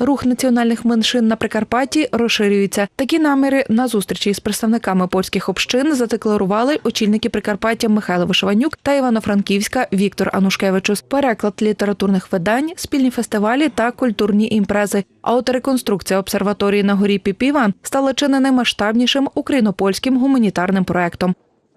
Рух національних меншин на Прикарпатті розширюється. Такі наміри на зустрічі з представниками польських общин задекларували очільники Прикарпаття Михайло Вишиванюк та Івано-Франківська Віктор Анушкевичус. Переклад літературних видань, спільні фестивалі та культурні імпрези. А от реконструкція обсерваторії на горі Піпіван стала чи не наймасштабнішим україно-польським гуманітарним проектом.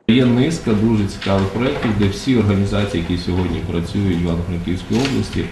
Є низка дуже цікавих проєктів, де всі організації, які сьогодні працюють в Івано-Франківській області,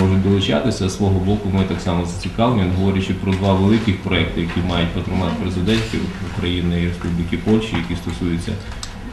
можуть долучатися з свого боку. Ми так само зацікавлені, говорячи про два великих проєкти, які мають патронат президентів України і Республіки Польщі, які стосуються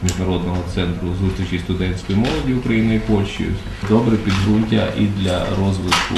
міжнародного центру зустрічі студентської молоді України і Польщі. Добре підґрунтя і для розвитку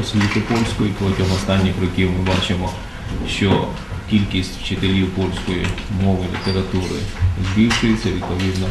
освіти польської протягом останніх років ми бачимо, що кількість вчителів польської мови, літератури збільшується, відповідно,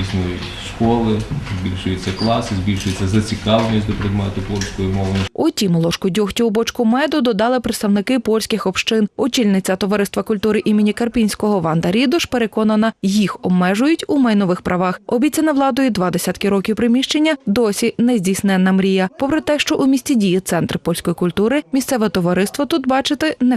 існують школи, збільшуються класи, збільшується зацікавленість до предмету польської мови. Утім, ложку дьогтю у бочку меду додали представники польських общин. Очільниця товариства культури імені Карпінського Ванда Рідош переконана, їх обмежують у майнових правах. Обіцяне владою два десятки років приміщення досі не здійсненна мрія. Попри те, що у місті діє центр польської культури, місцеве товариство тут бачити не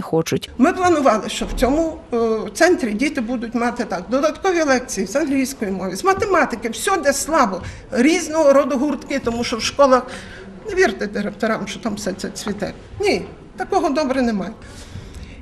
хочуть. Ми планували, що в цьому е, центрі діти будуть мати так додаткові лекції з англійської мови, з математики, все де слабо, різного роду гуртки, тому що в школах не вірте директорам, що там все це цвіте. Ні, такого добре немає.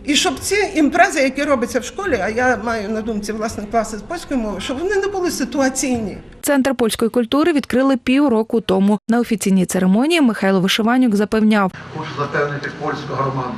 І щоб ці імпрези, які робляться в школі, а я маю на думці власне класи з польської мови, щоб вони не були ситуаційні. Центр польської культури відкрили півроку тому. На офіційній церемонії Михайло Вишиванюк запевняв, Хочу запевнити польську громаду.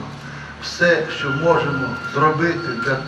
Все, що можемо зробити для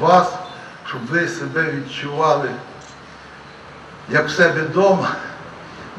вас, щоб ви себе відчували як в себе вдома,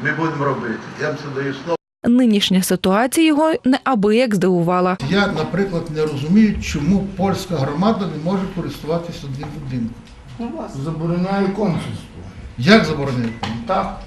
ми будемо робити. Я вам це даю слово. нинішня ситуація його неабияк здивувала. Я, наприклад, не розумію, чому польська громада не може користуватися одним будинком. Забороняє консульство. Як забороняє? Так.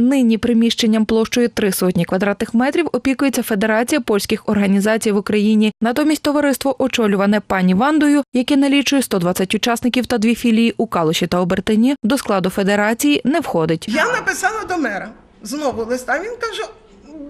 Нині приміщенням площею три сотні квадратних метрів опікується Федерація польських організацій в Україні. Натомість товариство, очолюване пані Вандою, яке налічує 120 учасників та дві філії у Калуші та Обертині, до складу федерації не входить. Я написала до мера знову листа. Він каже: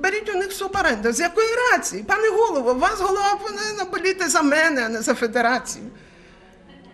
беріть у них суборенду. З якої рації? Пане голово, вас голова повинна боліти за мене, а не за федерацію.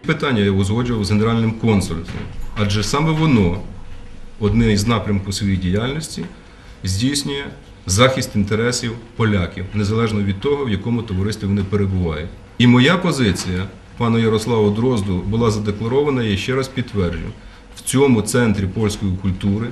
Питання я узгоджував з генеральним консульством, адже саме воно, одне із напрямків своєї діяльності, здійснює захист інтересів поляків, незалежно від того, в якому товаристві вони перебувають. І моя позиція пану Ярославу Дрозду була задекларована, я ще раз підтверджую, в цьому центрі польської культури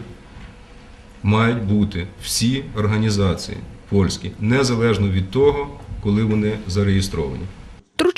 мають бути всі організації польські, незалежно від того, коли вони зареєстровані.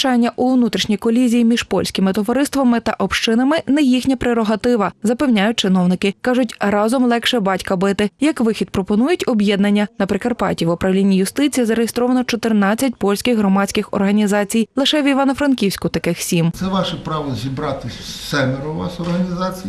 Втручання у внутрішні колізії між польськими товариствами та общинами не їхня прерогатива, запевняють чиновники. кажуть, разом легше батька бити. Як вихід пропонують об'єднання на Прикарпатті в управлінні юстиції зареєстровано 14 польських громадських організацій. Лише в Івано-Франківську таких сім. Це ваше право зібрати семеро вас організацій,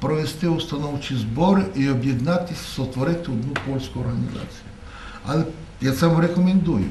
провести установчі збори і об'єднатися, створити одну польську організацію. Але я вам рекомендую.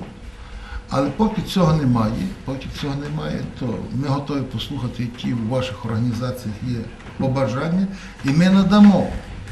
Але поки цього немає, поки цього немає, то ми готові послухати, які у ваших організаціях є побажання, і ми надамо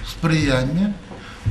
сприяння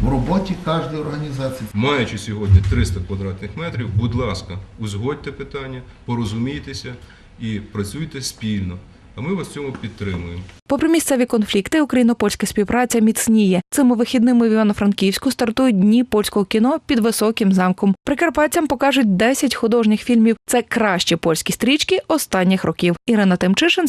в роботі кожної організації. Маючи сьогодні 300 квадратних метрів, будь ласка, узгодьте питання, порозумійтеся і працюйте спільно. А ми вас в цьому підтримуємо. Попри місцеві конфлікти, україно-польська співпраця міцніє. Цими вихідними в Івано-Франківську стартують дні польського кіно під високим замком. Прикарпатцям покажуть 10 художніх фільмів. Це кращі польські стрічки останніх років. Ірина Тимчишин,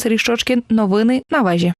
Сергій Щочкін. Новини на вежі.